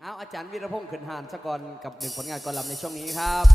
เอาอาจารย์วีรพงศ์ขึ้นหานสกรกับหนึ่งผลงานกอลัมในช่วงนี้ครับ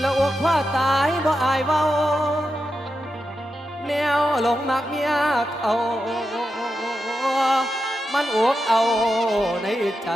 แล้วอกว่าตายบ่อายเว้า แนวหลงมักเมียเขา มันอกเอาในใจ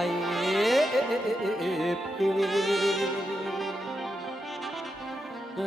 พี่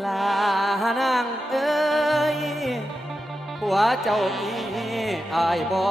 ลานางเอ้ยผัวเจ้ามีอายบ่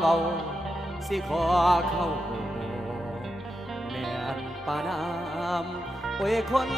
เบาสิขอเข้าแม่นปาน้ำโอ้ยคน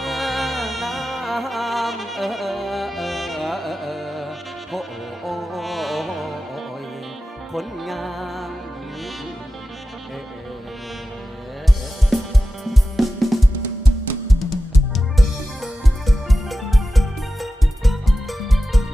น้ำเออเออเออเออเออโอ้โอ้โอ้โอ้ยคนงาม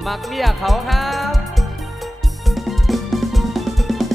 มักเมียเขาครับ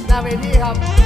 หน้าเวทีครับ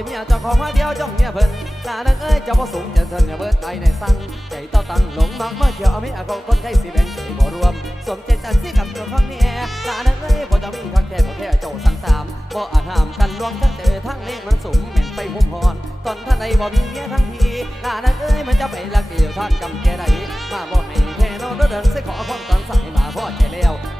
าหมเนอจะมีเจ้าของมาเดียวจ้องเมียเพิ่นตานังเอ้ยเจ้าบ่สูงจะเทินอย่าเบิดไตในสั่งใจเต้าตังหลงมักเมื่อเกี่ยวเอาไม่อาเขาคนไข้สิแบ่งใจบ่รวมสมใจจันสิกับตัวข้างนี้ตานังเอ้ยบ่จะมีข้างแท้บ่แท้เจ้าสั่งสามบ่อาจห้ามกันรวมทั้งเจอทั้งเลขมันสูงแม่นไปหุ่มหอน ตอนท่านใดบ่มีเมียทั้งทีตาดังเอ้ยมันจะไปลักเดียวท่านกำแกใดมาบ่ให้แท้นอนเดินใส่ขอความตอนสายมาพ่อใจแล้ว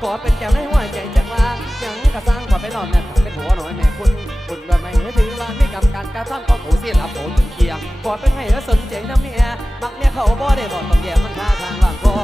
ขอเป็นแก้วในหัวใจจังว่ายังกระสร้างขอไปนอนแม่ทำเป็นหัวหน่อยแม่คุณบุญแบบไหนถือว่ามีกรรมการการทำก็โถเสียหลับโผล่เคียงขอเป็นให้สนใจน้ำเมียมักเนี่ยเขาบ่ได้บอกต้องแย่มันท่าทางว่างคอ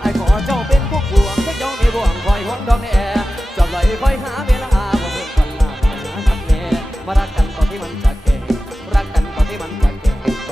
ไอ้ขอเจ้าเป็นผู้ขวงถ้ายอมไม่บ่วงคอยห่วงดอกแน่จอบไหลคอยหาเวลาบ่เพิ่งกันลาหาทักแม่มารักกันก่อนที่มันจะแก่รัก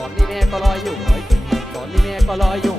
อนนี่แม่ก็รออยู่รอยเก็บก่อนนี่แม่ก็รออยู่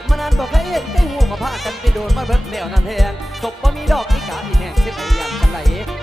ดมานานบอกให้เห็นได้หูมาพากันไปโดนมาเบิดแล้วนั่นแทงศพบ่มีดอกอีกาอีแหงเสิไปยันกันไหล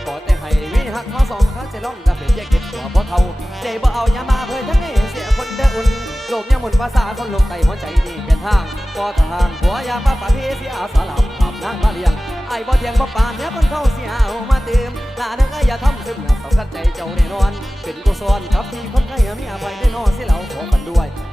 ขอแต่ให้วิหักมาสองข้าจะล่องกระเป็นแยกเก็บหัวเพราะเท่าใจบ่เอายามาเพื่อทั้งนี้เสียคนเด้ออุ่นโลกยังหมุนภาษาคนลงไตหัวใจนี่เป็นทางก็ทางหัวยาป้าป่าพี่เสียสลับอาบนางมาเลี้ยงไอ้บ่เทียงบ่ปานเนี่ยคนเข้าเสียเอามาเติมลาเด้ออย่าทำซึมสำคัญใจเจ้าแน่นอนเป็นกุศลกับที่คนไข้มีอภัยได้นอนสิเราขอกันด้ว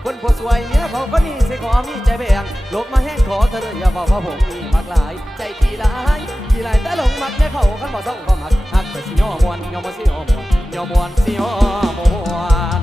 คนผู้สวยเมียเขาก็นี่สิขอมีใจแบ่งลบมาแห้งขอเธอเด้ออย่าบอกว่าผมมีมักหลาย ใจขี้หลายขี้หลายแต่หลงมักเนี่ยเขาคันบ่เศร้าก็มักหักแต่สิย่อมวนย่อมาสิย่อมวนย่อมวนสิย่อมวน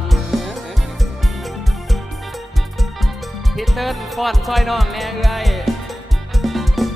พิเติ้ลฟ้อนซอยน้องแน่เอ้ย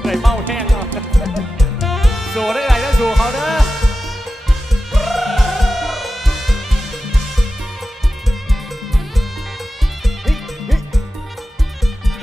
เอ้ยเมาแห้งเนาะสู่ได้ไงก็สู่เขาเด้อ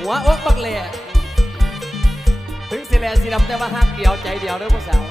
หัวอกบักเล่ถึงสิแลสิดำแต่ว่าฮักเดียวใจเดียวเด้อผู้สาว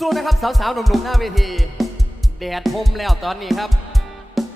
สู้ๆนะครับ สาวๆหนุ่มๆหน้าเวที แดดพมแล้วตอนนี้ครับ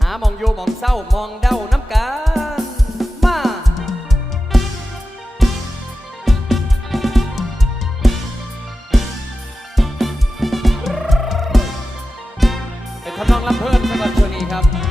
หามองอยู่มองเศร้ามองเด้าน้ำกา นทำนองลำเพิ่นสำหรับช่วงนี้ครับ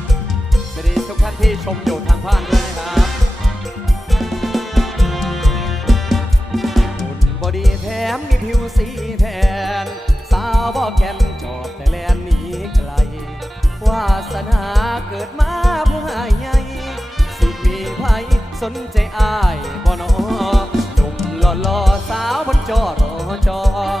สาวบนจอรอจอง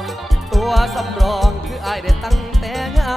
ตัวสำรองคืออายได้ตั้งแต่เงา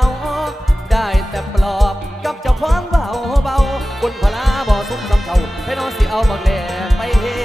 ได้แต่ปลอบกับเจ้าของเบาเบาบนพลาบ่สุมสำเทาให้น้องสิเอาบักแหล่ไปเฮ็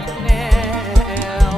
ดแนว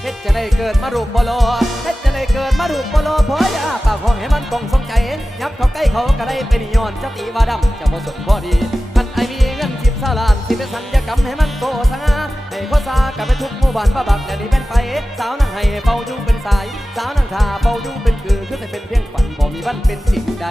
เฮ็ดจะได้เกิดมารูปบ่รอเฮ็ดจะได้เกิดมาดูปลอพอยาปาก ห้องให้มันกองสงใจยับเขาใกล้เขาก็ได้เป็นย้อนเจะตีว่าดำจะบ่สนพอดีมันไอมีเงินสิบสาลานสิเป็นสัญญกรรมให้มันโกสงาให้โคซากับไปทุกหมู่บ้านบ้าบักแต่นี่เป็นไปสาวนั่งให้เป่าอยู่เป็นสาย สาวนั่งทาเป่าอยู่เป็นคือคือแต่เป็นเพียงฝันบ่มีวันเป็นจริงใด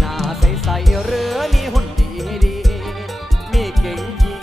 หน้าใสใสๆเรือมีหุ่นดีดีมีเก่งที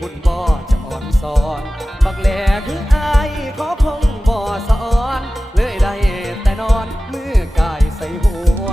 บุญบ่จะอ่อนสอนบักแหลคืออายขอคงบ่สอนเลยได้แต่นอนมือกาย ใส่หัว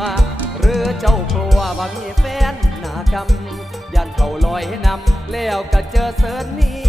หรือเจ้ากลัวว่ามีแฟนหน้ากำยันเขาลอยให้นำแล้วก็เจอเสิร์นนี้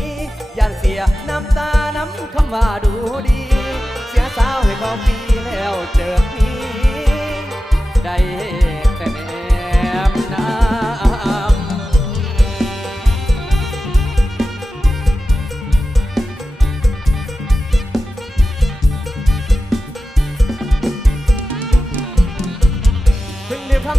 ยันเสียน้ำตาน้ำคำว่าดูดี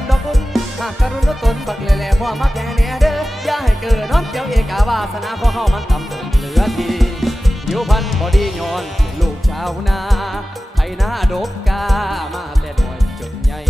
ำใจว่าดอกกุลหากกรุณตนบักเล่แหล่พ่อมาแก่แน่เด้ออย่าให้เกิดน้อนเจ้าเอกาวาสนาของเฮามันต่ำตมเหลือทีอยู่พันบอดีย้อน ลูกชาวนาไทยนาดกกามาแต่น้อยจนใหญ่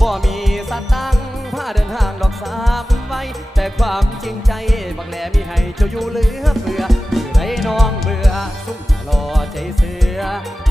บ่มีสตังค์พาเดินห่างดอกสามไว้ แต่ความจริงใจบักแหล่มีให้เจ้าอยู่เหลือเฟือคือได้น้องเบื่อซุ่มรอใจเสือ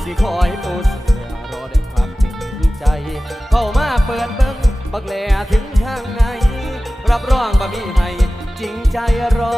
สิคอยปูเสื กแหล่ถึงข้างในรับรองบ่มีให้จริงใจรอ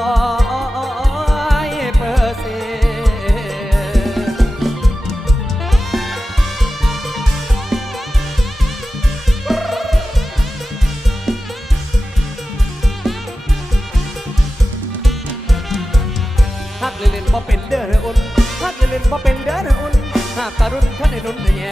เปอร์เซ็นต์หักเล่นๆบ่เป็นเด้ออุ่นหักเล่นๆบ่เป็นเด้ออุ่นหากการุณท่านในนุ่นใน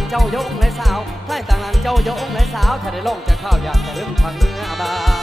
างเจ้าโยงและสาวให้ต่างหลังเจ้าโยงและสาว ถ้าได้ลงจะเข้าอยากจะลืมพังเนื้อบาง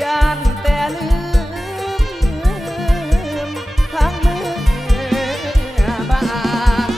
ย่านแต่ลืมทางมือบาง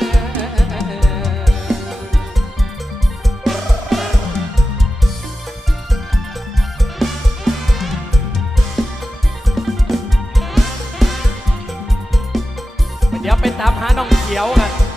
เดี๋ยวไปตามหาน้องเขียวกัน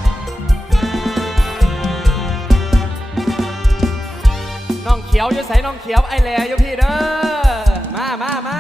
ยวอยู่ใส่น้องเขียวไอแหล่อยู่พี่เด้อมามามา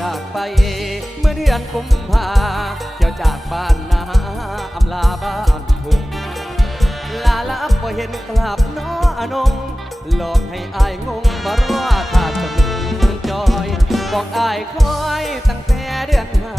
จากไปเมื่อเดือนกุมภาเที่ยวจากบ้านนาอำลาบ้านทุ่งลาลับบ่เห็นกลับน้ออนงหลอกให้อายงงบ่รว่าถ้าจะมึงจอย บอกอายคอยตั้งแต่เดือนหา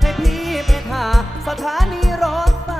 ให้พี่ไปหาสถานีรถไฟ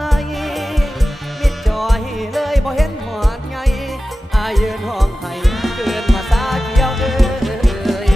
มิดจอยเลยบ่เห็นหอดไงอายยืนห้องให้เกินมาซาเกี่ยวเอ้ย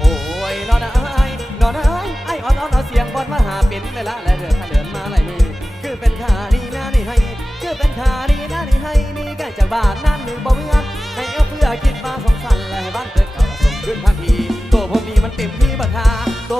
โอ้ยนอนไอ้นอนไอ้ไอ้อ่อนอ่อนเอาเสียงบอลมาหาเป็นเวลาและเดือนถ้าเดินมาไหลมือคือเป็นขาดีนะนี่ให้คือเป็นขาดีนะนี่ให้นี่ใกล้จากบ้านนั่นหรือบ่เมื่อให้เอาเพื่อคิดมาสงสารและให้บ้านเกิดเก่า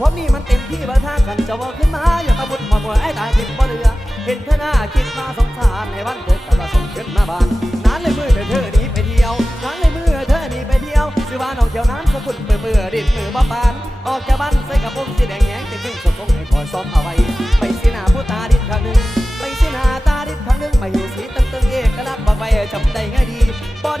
าตัวผมนี่มันเต็มที่บัทากันจะบอกขึ้นมาอย่าตะบุดมาบ่ไอ้ตายทิพบ่เรือเห็นข้าหน้าคิดมาสงสารให้บ้านเกิดเก่าส่งขึ้นมาบ้านนั้นเลยมือเธอเธอหนีไปเที่ยวนั้นเลยมือเธอหนีไปเที่ยวซื้อบ้านออกเที่ยวน้ำสกุลเปื่อเปื่อดินมือบ่ปาน ออกจากบ้านใส่กระโปรงสีแดงแงงเต็มที่สมองให้คอยซ้อมเอาไว้ไปสีหน้าผู้ตาดินครั้งหนึ่งไปสีหน้าตาดินครั้งหนึ่งมาอยู่สีตึงตึงเอกลักษณ์บอกไว้จำได้ง่ายดีบ่เ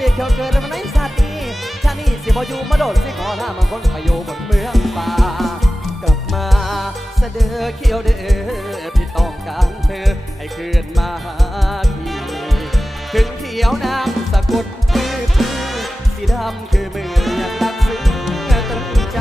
ด็กเขียวเกิดแล้วมันไหนชาตินี้ชาตินี้สิบ่อยู่มาโดดสิขอลามาคนไปอยู่บนเมืองป่า กลับมาเสดอเขียวเด้อพี่ต้องการเธอให้คืนมาหาทีถึงเขียวน้ำสะกดปื้อปื้อสีดำคือมือยังรักซึ้งตรึงใจ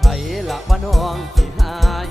ไผละว่าน้องที่หาย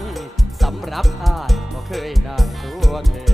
สำหรับอายบ่เคยได้ตัวเธอ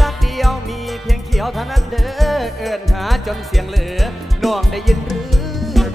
รักเดียวมีเพียงเขียวเท่านั้นเด้อเอินหาจนเสียงเหลือน้องได้ยินหรือ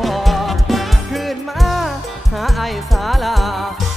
บอกายสาลา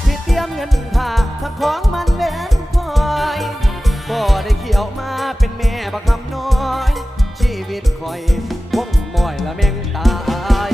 ที่เตรียมเงินพาทำของมันแหวนคอยบ่ได้เขียวมาเป็นแม่บักคำน้อย ชีวิตคอยคงมอยละแมงตาย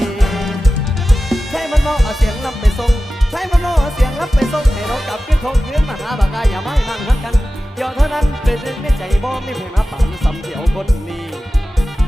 ใช้มันมเอาเสียงลำไปส่งใช้มันมเอาเสียงลำไปส่งให้เรากลับขึ้นคงคืนมาหาบางอายอย่าไม่นั่งหักกันเดี๋ยวเท่านั้นเป็นเรื่องในใจบ่ไม่เพลงมาปั่นสำเดียวคนนี้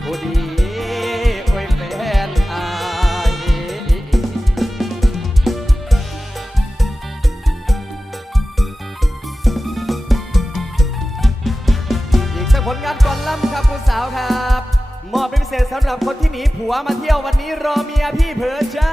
ผู้ดีโอ้ยแฟนอา สาวครับมอบเป็นพิเศษสำหรับคนที่หนีผัวมาเที่ยววันนี้รอเมียพี่เผลอจ้า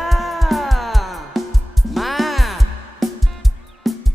มา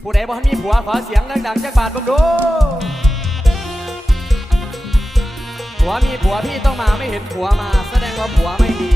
ผู้ใดบอกมีผัวขอเสียงดังๆจากบาทผมดูผัวมีผัวพี่ต้องมาไม่เห็นผัวมา แสดงว่าผัวไม่มี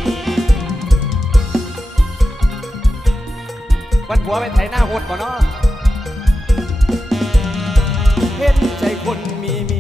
วันผัวไปไถหน้าหดก่อนเนาะเห็นใจคนมี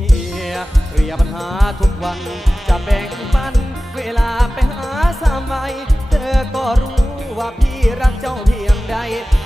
เมียเคลียปัญหาทุกวัน จะแบ่งปัน เวลาไปหาสามัย เธอก็รู้ว่าพี่รักเจ้าเพียงใด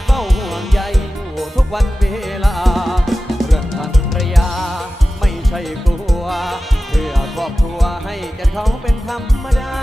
เฝ้าห่วงใยอยู่ทุกวันเวลา เรื่องภรรยา ไม่ใช่กลัวเพื่อครอบครัวให้แก่เขาเป็นธรรมดา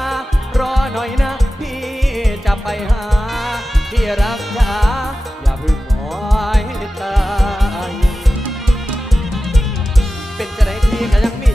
รอหน่อยนะ พี่จะไปหาพี่รักษา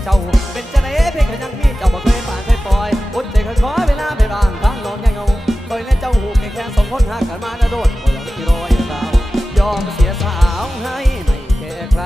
จ้า เป็นจะได้พี่ก็ยังมีเจ้าบ่เคยผ่านเคยปล่อยอดใจเคยขอเวลาไปบ้างทางนอนยังเงาคอยและเจ้าหูแค่แค่สองคนหากันมาแล้วโดดก็ยังมีรอยราวยอมเสียสาวให้ไม่แค่ใคร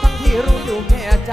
ทั้งที่รู้อยู่แค่ใจ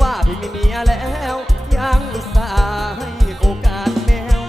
ว่าพี่มีเมียแล้วยังอุตส่าห์ให้โอกาสแมว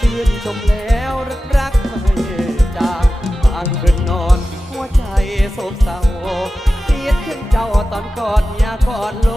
ชื่นชมแล้วรักรักไม่จากบางคืนนอน หัวใจโศกเศร้าคิดถึงเจ้าตอนกอดเมียกอดโล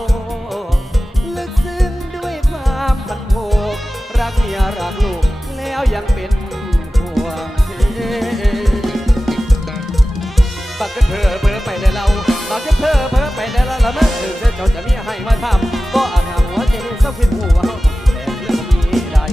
กเมียรักลูก แล้วยังเป็นห่วงเธอบักกะเธอเพ้อไปได้เราบักกะเธอเพ้อไปได้แล้วละเมื่อถึงเจ้าจะมีให้มาทำก็อาจทำหัวใจเศร้าคิดหัวเขาต้องแลเรื่องนี้ได้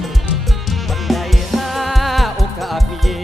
วันใดถ้าโอกาสมี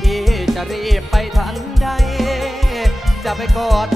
พี่จะรีบไปทันใดจะไปกอด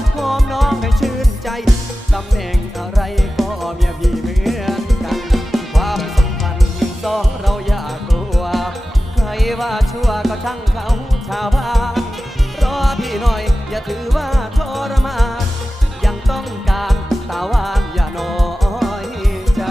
ถือว่าทรมานยังต้องการตาวานอย่าน้อยใจ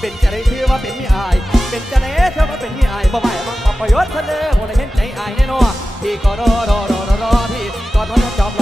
เป็นจะได้ชื่อว่าเป็นมีอาย เป็นจะได้เธอว่าเป็นมีอายบ่ไม่บังปับประโยชน์เธอเด้อคนได้เห็นใจอายแน่นอนพี่ก็รอรอรอรอรอพี่ก่อนวันจะจอบ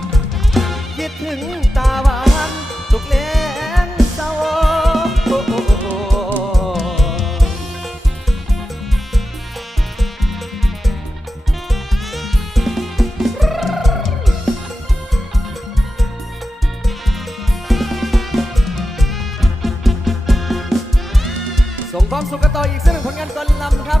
ความสุขกันต่ออีกสักหนึ่งผลงานก่อนลำครับ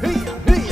เฮ้ยเฮ้ย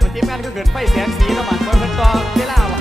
มันทีมงานก็เกิดไฟแสงสีระบาดบนเป็นต่อเวลาว่ะ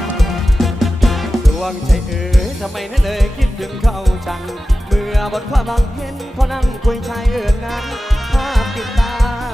ดวงใจเอ๋ยทำไมนั่นเลยคิดถึงเขาจัง เมื่อบนความบังเห็นเขานั่งคุยชายเอิญนั้นภาพติดตา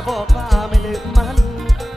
บอกว่าไม่ลืมมัน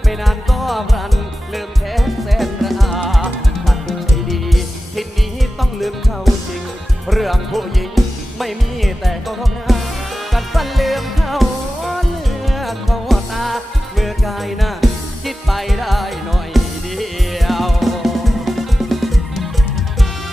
ไม่นานก็พลันลืมแท้แสนระอาพันใจดีทีนี้ต้องลืมเขาจริง เรื่องผู้หญิง ไม่มีแต่ก็เขาหน้ากัดฟันลืมเขาเลือดเขาตาเมื่อกายหน้าคิดไปได้หน่อยเดียว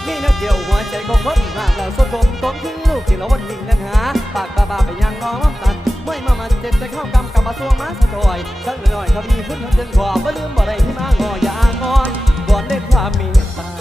นี่นักเดียวหัวใจของคนหากเราสมผมตมถึงลูกที่เราวันหนึ่งนั้นหาปากบาบาไปยังงอมตันไม่มามันเจ็บแต่เข้ากำกับมาตัวมาสะดอยสักหน่อยเขามีพุ่นเดินขอบไม่ลืมบ่ได้ที่มางออย่างอนก่อนได้ความเมตตา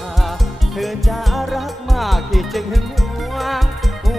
เธอจะรักมากที่จึงหึง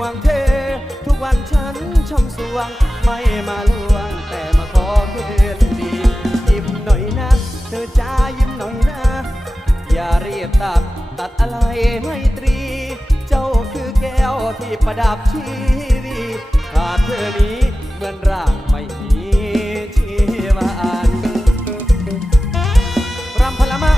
วงเท ทุกวันฉันช่ำสวง ไม่มาลวง แต่มาขอคืนดียิ้มหน่อยนะ เธอจ้ายิ้มหน่อยนะ อย่าเรียบตัดตัดอะไรไม่ตรี เจ้าคือแก้วที่ประดับชีวีขาดเธอนี้เหมือนร่างไม่มี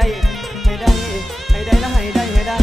ได้ให้ได้ให้ได้ละให้ได้ให้ได้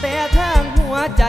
แต่ทางหัวใจ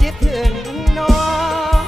คิดถึงน้อง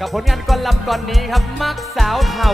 กับผลงานก่อนลำก่อนนี้ครับ มักสาวเผ่า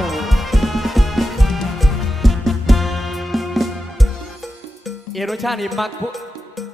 เอโรชานี่มักผู้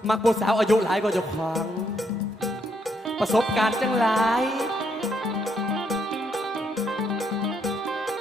มักผู้สาวอายุหลายกว่าเจ้าของ ประสบการณ์จังหลาย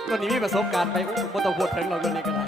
รุ่นนี้มีประสบการณ์ไปโอ้ผมต้องพูดถึงเรารุ่นนี้ก็ได้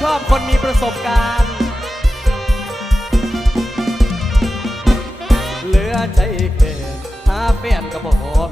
ชอบคนมีประสบการณ์ เหลือใจเกินหาแฟนก็บอก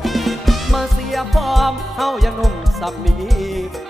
มาเสียฟอร์มเฮายังนุ่มสำนี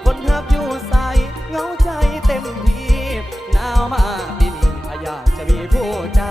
คนหักอยู่ใสเงาใจเต็มทีหนาวมาปีนี้อยากจะมีผู้ใจ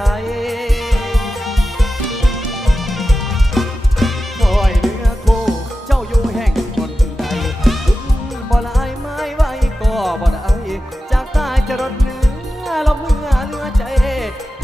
อเนื้อใจ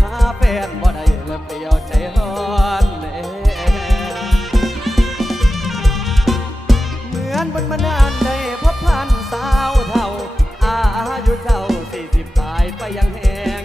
หาแฟนบ่ได้แล้วเปลี่ยวใจร้อนเน่เหมือนบนมานานได้พบพันสาวเท่า อายุเจ้าสี่สิบปลายไปยังแหง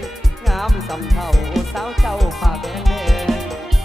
งามสำเท่าสาวเจ้าปากแดงแดง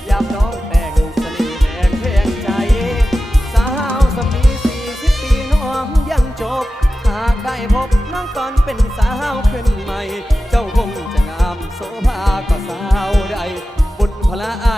ยามน้องแต่งสน่ห์แดงแทงใจ สาวสมีสี่สิบปีน้องยังจบ หากได้พบน้องตอนเป็นสาวขึ้นใหม่ เจ้าคง โสภากว่าสาวใดบุญพละอา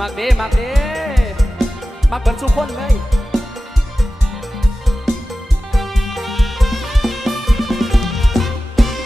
มักเด้มักเด้มักเปิดสุคนเลย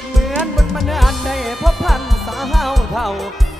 เหมือนบนมันอันได้พบพันสาวเท่า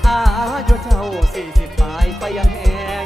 อายุเท่าสี่สิบปลายไปยังแหง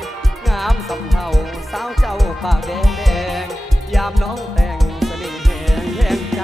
งามสำเท่าสาวเจ้าปากแดงแดงยามน้องแต่งเสน่ห์แหงแหงใจ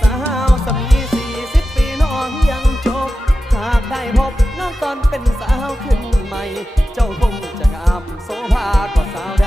สาวสมีสี่สิบปีน้องยังจบหากได้พบน้องตอนเป็นสาวขึ้น ใหม่ เจ้าคงจะงามโสภากว่าสาวใด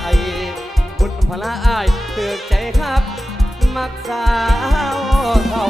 บุญพละอายเตือกใจครับ มักสาวเท่า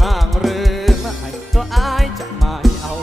ห่างเรือไม่ตัวอายจะมาเอา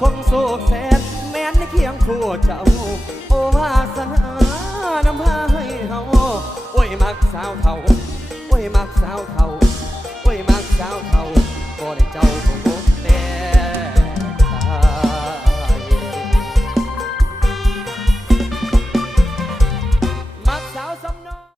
คงโศกแสนแม้นในเคียงคู่เจ้า โอวาสนานำพาให้เฮาโอ้ยมักสาวเท่าโอ้ยมักสาวเท่าโอ้ยมักสาวเท่า